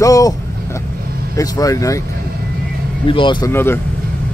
So, it's Friday night. We lost another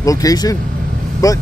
location, but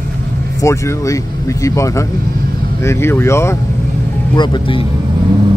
fortunately, we keep on hunting. And here we are. We're up at the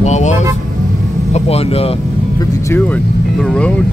Wawas, up on uh, 52 and Little Road.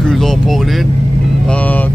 Crew's all pulling in. Uh,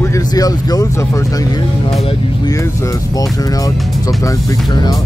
we're gonna see how this goes. Our first night here, you know how that usually is. A small turnout, sometimes big turnout.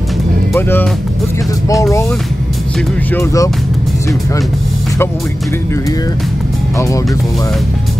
But uh, let's get this ball rolling. See who shows up. See what kind of trouble we can get into here. How long this will last.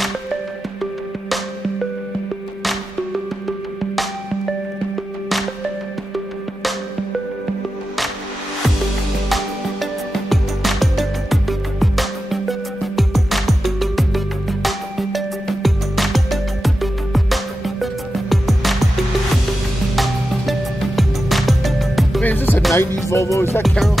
90s Volvo? Does that count?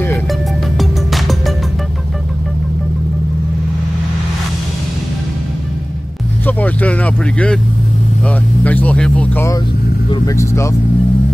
Yeah. So far it's turning out pretty good. Uh, nice little handful of cars, little mix of stuff.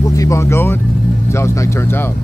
We'll keep on going, see how this night turns out.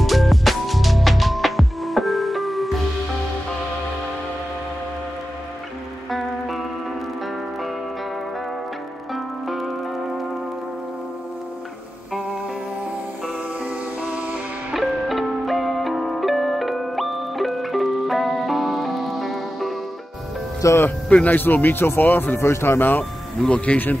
Nice little meet so far for the first time out. New location.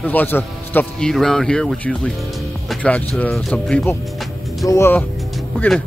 There's lots of stuff to eat around here, which usually attracts uh, some people. So uh, we're gonna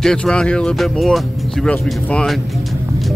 dance around here a little bit more, see what else we can find.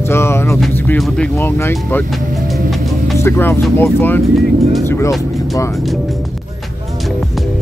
Uh, I don't think it's gonna be a big long night, but stick around for some more fun. See what else we can find.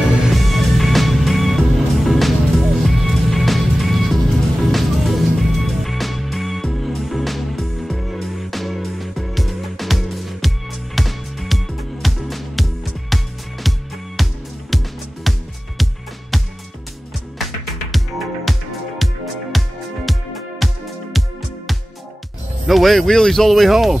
Way, wheelies all the way home.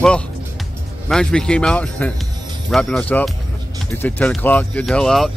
Well, management came out, wrapping us up. They said 10 o'clock, get the hell out.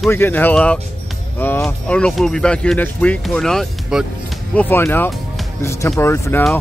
So we're getting the hell out. Uh, I don't know if we'll be back here next week or not, but we'll find out. This is temporary for now.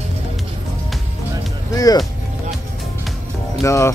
See ya. And uh,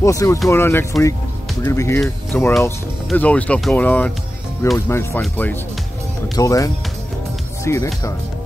we'll see what's going on next week. We're gonna be here, somewhere else. There's always stuff going on. We always manage to find a place. Until then, see you next time.